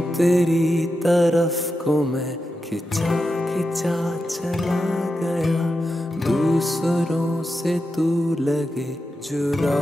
तेरी तरफ़ को मैं खिंचा खिंचा चला गया। दूसरों से तू लगे जुरा